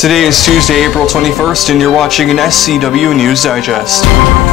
Today is Tuesday, April 21st, and you're watching an SCW News Digest.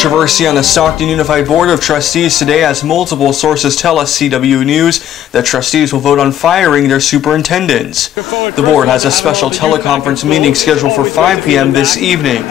Controversy on the Stockton Unified Board of Trustees today as multiple sources tell us CW News that trustees will vote on firing their superintendents. The board has a special teleconference meeting scheduled for 5 p.m. this evening.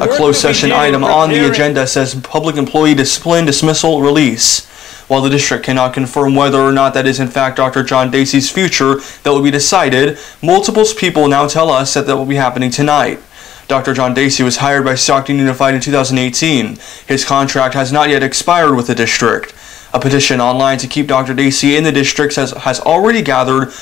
A closed session item on the agenda says public employee discipline, dismissal, release. While the district cannot confirm whether or not that is in fact Dr. John Deasy's future that will be decided, multiple people now tell us that that will be happening tonight. Dr. John Deasy was hired by Stockton Unified in 2018. His contract has not yet expired with the district. A petition online to keep Dr. Deasy in the district has, has already gathered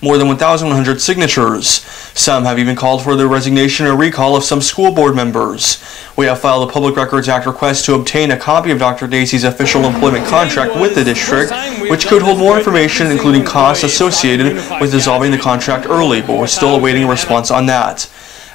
more than 1,100 signatures. Some have even called for the resignation or recall of some school board members. We have filed a Public Records Act request to obtain a copy of Dr. Deasy's official employment contract with the district, which could hold more information, including costs associated with dissolving the contract early, but we're still awaiting a response on that.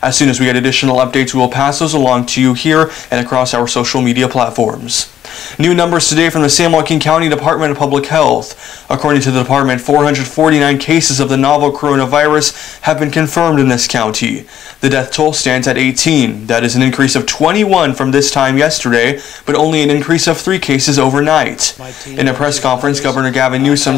As soon as we get additional updates, we will pass those along to you here and across our social media platforms. New numbers today from the San Joaquin County Department of Public Health. According to the department, 449 cases of the novel coronavirus have been confirmed in this county. The death toll stands at 18. That is an increase of 21 from this time yesterday, but only an increase of three cases overnight. In a press conference, Governor Gavin Newsom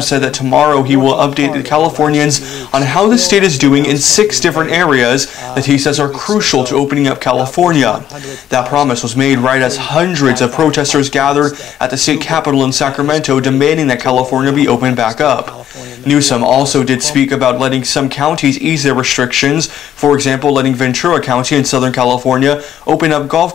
said that tomorrow he will update the Californians on how the state is doing in six different areas that he says are crucial to opening up California. That promise was made right as hundreds of protesters gathered at the state capitol in Sacramento demanding that California be opened back up. Newsom also did speak about letting some counties ease their restrictions, for example, letting Ventura County in Southern California open up golf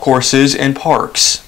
courses and parks.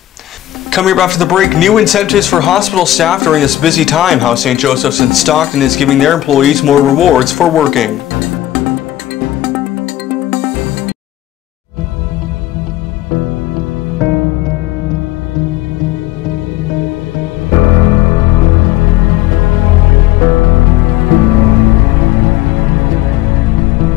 Coming up after the break, new incentives for hospital staff during this busy time. How St. Joseph's in Stockton is giving their employees more rewards for working.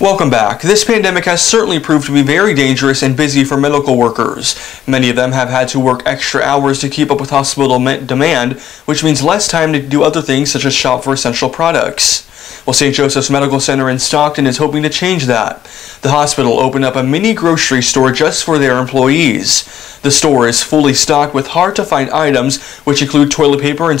Welcome back. This pandemic has certainly proved to be very dangerous and busy for medical workers. Many of them have had to work extra hours to keep up with hospital demand, which means less time to do other things such as shop for essential products. Well, St. Joseph's Medical Center in Stockton is hoping to change that. The hospital opened up a mini grocery store just for their employees. The store is fully stocked with hard to find items, which include toilet paper and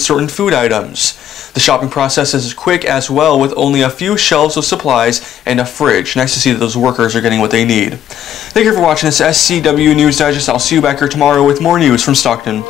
certain food items. The shopping process is quick as well with only a few shelves of supplies and a fridge. Nice to see that those workers are getting what they need. Thank you for watching this SCW News Digest. I'll see you back here tomorrow with more news from Stockton.